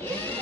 Yeah.